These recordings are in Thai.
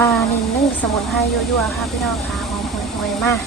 ปลาหนึ่งนึ่งสมุนไพรยั่วๆค่ะพี่น้องค่ะหอมหวยๆมาก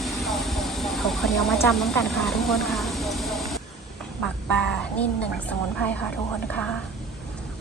เขาคนเดียวมาจำน้ำกันค่ะทุกคนค่ะหมักปลานิ่นหนึ่งสมุนไพรค่ะทุกคนค่ะ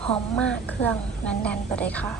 หอมมากเครื่องแน่นๆไปเลยค่ะ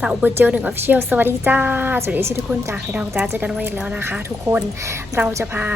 สาวเบอร์เจลหนึ่งออฟเชียลสวัสดีจ้า สวัสดีทุกคนจ้าพี่น้องจ้าเจอกันวันอีกแล้วนะคะ ทุกคนเราจะพา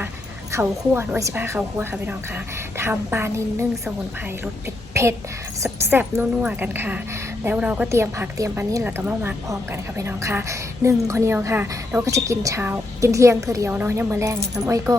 เขาคั่วด้วยจะพาเขาคั่วค่ะพี่น้องค่ะทำปลานิ่นนึ่งสมุนไพรรสเผ็ด ๆแซ่บๆนัวๆกันค่ะ แล้วเราก็เตรียมผักเตรียมปลานิ่แล้วก็มาหมักพร้อมกันค่ะพี่น้องค่ะหนึ่งคนเดียวค่ะ เราก็จะกินเช้ากินเที่ยงเธอเดียวเนาะยังมือแรงน้ำอ้อยก็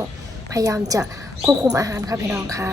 พยายามจะควบคุมอาหารค่ะพี่น้องค่ะ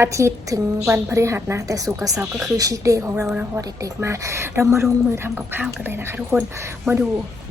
อาทิตย์ถึงวันพฤหัสนะ แต่สุกกับเสาร์ก็คือชีคเดย์ของเรานะพราะว่าเด็กๆมา เรามาลงมือทำกับข้าวกันเลยนะคะ ทุกคนมาดู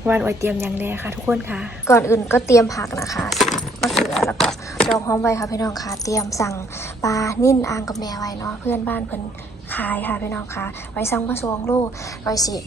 วันออยเตรียมอย่างแรกค่ะ ทุกคนค่ะ ก่อนอื่นก็เตรียมผักนะคะมะเขือแล้วก็ ดองหอมไว้ค่ะพี่น้องค่ะเตรียมสั่งปลานิ่นอ่างกับแม่ไว้เนาะเพื่อนบ้านเพิ่นขายค่ะพี่น้องค่ะ ไว้สั่งมาสวงลูกร้อยสิ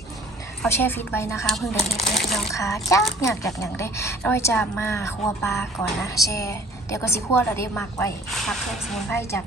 เอาแช่ฟิตไว้นะคะ เพิ่งได้เฮ็ดเลยพี่น้องค่ะจ้าอยากอยากอย่างได้ร้อยจะมาคั่วปลาก่อนนะแช่เดี๋ยวก็สิคั่วแล้วเดี๋ยวหมักไว้หมักเครื่องสมุนไพรจาก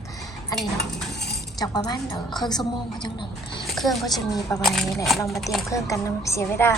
อันนี้เนาะจากประมาณเออเครื่องสมองเขาจังหนึ่งเครื่องก็จะมีประมาณนี้แหละเรามาเตรียมเครื่องกันนะเสียเวลา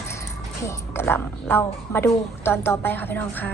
พี่กระหลำเรามาดูตอนต่อไปค่ะพี่น้องคะ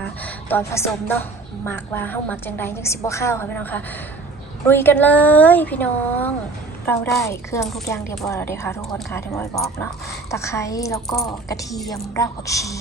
ตอนผสมเนาะหมักว่าเฮาหมักจังใดยังสิบ่ข้าวค่ะพี่น้องคะลุยกันเลยพี่น้องเราได้เครื่องทุกอย่างเรียบร้อยแล้วเด้ค่ะทุกคนค่ะที่บอยบอกเนาะตะไคร้แล้วก็กระเทียมรากผักชี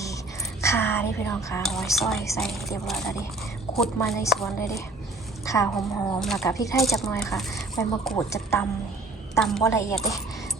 ข่าเด้พี่น้องค่ะร้อยซอยใส่เรียบร้อยแล้วเด้ขุดมาในสวนเลยเด้ข่าหอมๆแล้วก็พริกไทยจักหน่อยค่ะใบมะกรูดจะตำตำบ่ละเอียดเด้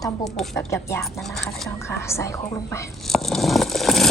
ตำบุบๆแบบหยาบๆนั่นนะคะพี่น้องค่ะ ใส่โคกลงไป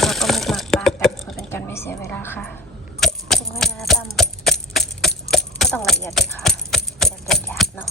แล้วก็มีหมักปลากันเพื่อเป็นการไม่เสียเวลาค่ะถึงเวลาตำก็ต้องละเอียดเลยค่ะแบบหยาบๆเนาะ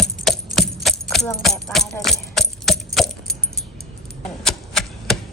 เครื่องแบบร้าเลย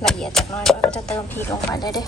ละเอียดจากน้อยแล้ก็จะเติมพริกลงไปเลยเด้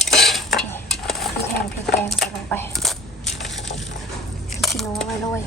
พริกแห้งพริกแดงใส่ลงไปพริกขี้นูไว้ด้วย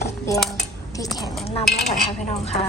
พริกแดงพริกแข็งนำไม่ไหวค่ะพี่น้องค่ะ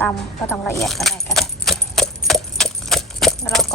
ตำก็ต้องละเอียดกันได้ก็ได้แล้วเรา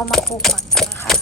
ก็มาคลุกหมักกันนะคะ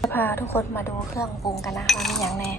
จะพาทุกคนมาดูเครื่องปรุงกันนะคะมีอย่างแน่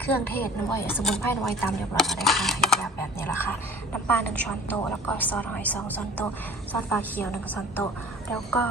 เครื่องเทศน้ำอ้อยสมุนไพรน้ำอ้อยตำเรียบร้อยแล้วนะคะเรียบร้อยแบบนี้แหละค่ะน้ำปลาหนึ่งช้อนโต๊ะแล้วก็ซอสหอยสองช้อนโต๊ะซอสปลาเขียวหนึ่งช้อนโต๊ะแล้วก็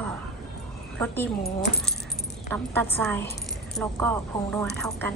รสดีหมู น้ำตาลทรายแล้วก็ผงนัวเท่ากัน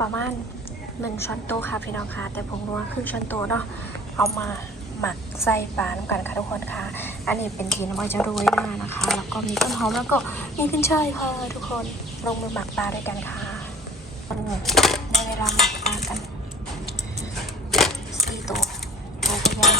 ประมาณหนึ่งช้อนโต๊ะค่ะพี่น้องค่ะแต่ผงนัวครึ่งช้อนโต๊ะเนาะเอามา หมักใส่ปลาน้ำกันค่ะทุกคนค่ะ อันนี้เป็นทีน้ำอ้อยจะโรยหน้านะคะ แล้วก็มีต้นหอมแล้วก็มีขึ้นช่ายค่ะทุกคนลงมือหมักปลาด้วยกันค่ะได้เวลาหมักปลากันสี่ตัวเราก็ยัง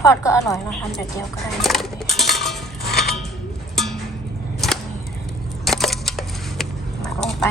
ทอดก็อร่อยเนอะทำแบบเดียวก็ได้หมักลงไป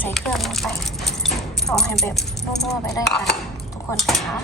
ใส่เครื่องลงไปเอาให้แบบนัวๆไปได้ค่ะทุกคนค่ะ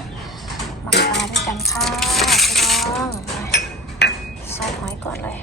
หมักปลาด้วยกันค่ะพี่น้องซอสหอยก่อนเลย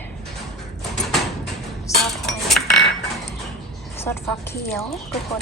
ซอสหอยซอสฟักเขียวทุกคน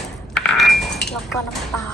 แล้วก็น้ำปลา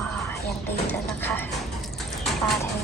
อย่างดีเลยนะคะ ปลาแทง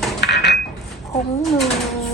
ผงนั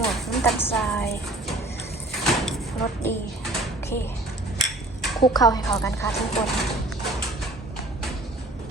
วน้ำตาลทรายรสดีโอเคคลุกเข้าให้เข้ากันค่ะทุกคน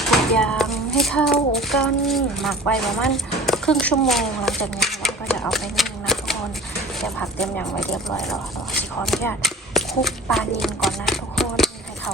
ทุกอย่างให้เข้ากันหมักไว้ประมาณ ครึ่งชั่วโมงหลังจากนี้เราก็จะเอาไปนึ่งนะทุกคนเตรียมผักเตรียมอย่างไว้เรียบร้อยแล้วเราขออนุญาตคลุกปลานิลก่อนนะทุกคนให้เขา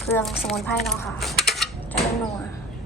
เครื่องสมุนไพรเนาะค่ะ จะได้นัว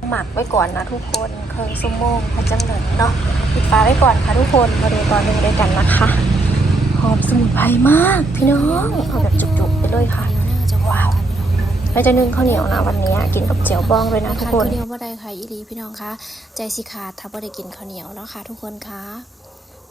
หมักไว้ก่อนนะทุกคนเครื่องสมงพะจังเหนินเนาะปิดฝาไว้ก่อนค่ะทุกคนมาดูตอนนึงด้วยกันนะคะหอมสมุนไพรมากพี่น้องเอาแบบจุกๆไปเลยค่ะ เราจะนึ่งข้าวเหนียวนะวันนี้กินกับเจียวบ้องเลยนะทุกคนข้าวเหนียวบ่ได้ค่ะอีหลีพี่น้องคะใจสิขาดถ้าบ่ได้กินข้าวเหนียวเนาะค่ะทุกคนคะ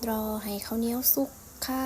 รอให้ข้าวเหนียวสุกค่ะ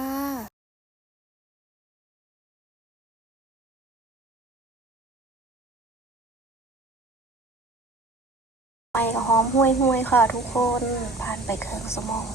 ไปก็หอมห้วยห้วยๆค่ะทุกคน ผ่านไปเครื่องสมอง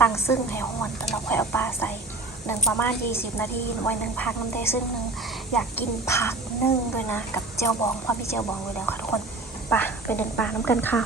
ตั้งซึ่งให้หอนตลอดค่อยเอาปลาใส่ หนึ่งประมาณ 20 นาทีไว้หนึ่งพักน้ำได้ซึ่งหนึ่งอยากกินผักนึ่งด้วยนะ กับเจียวบองเพราะมีเจียวบองอยู่แล้วค่ะทุกคนไปะไปเดินปลาน้ำกันค่ะ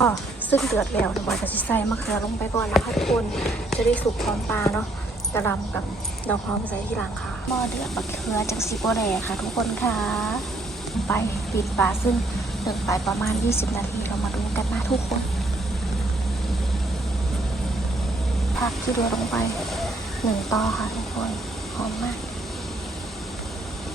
อ๋อซึ่งเดือดแล้วเดี๋ยวบอยจะใส่มะเขือลงไปก่อนนะคะทุกคนจะได้สุกพร้อมปลาเนาะกระลำกับดอกหอมใส่ที่หลังค่ะหม้อเดือดบักเขือจังสีโบแดค่ะ ทุกคนค่ะไปปิดฝาซึ่งหนึ่งไปประมาณ 20 นาทีเรามาดูกันนะทุกคนผักที่เหลือลงไป หนึ่งต่อค่ะทุกคนหอมมาก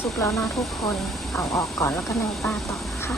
สุกแล้วนะทุกคนเอาออกก่อนแล้วก็ในปลาต่อนะคะ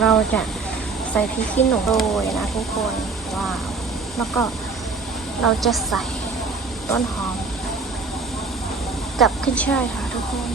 เราจะใส่พริกขี้หนูโรยนะทุกคนว้าวแล้วก็เราจะใส่ต้นหอม กับขึ้นช่ายค่ะทุกคน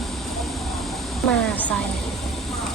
มาใส่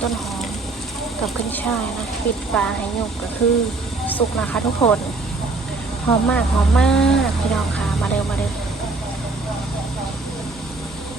ต้นหอมกับขึ้นช่ายนะปิดปลาให้ยุกก็คือ สุกนะคะ ทุกคนหอมมากหอมมากพี่น้องค่ะมาเร็วมาเร็ว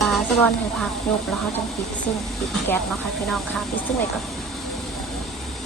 ปลาสะบอนให้พักยุกแล้วเขาจะปิดซึ่งปิดแก๊สเนาะค่ะพี่น้องค่ะปิดซึ่งไหนก็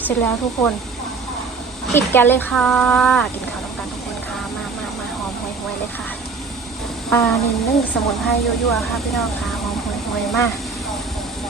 เสร็จแล้วทุกคน ปิดแก๊สเลยค่ะ กินข้าวน้ำกันทุกคนค่ะมามามาหอมห่วยเลยค่ะปลาหนึ่งนึ่งสมุนไพรยั่วๆค่ะพี่น้องค่ะหอมห่วยมาก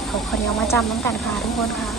เขาคนเดียวมาจำน้ำกันค่ะทุกคนค่ะ